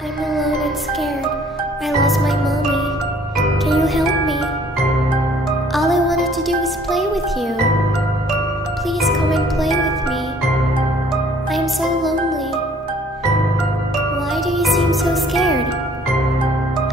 I'm alone and scared. I lost my mommy. Can you help me? All I wanted to do was play with you. Please come and play with me. I'm so lonely. Why do you seem so scared?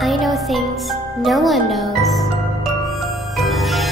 I know things no one knows.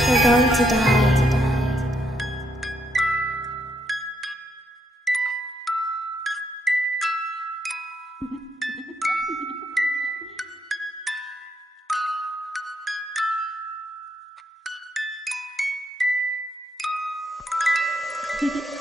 We're going to die. Bye.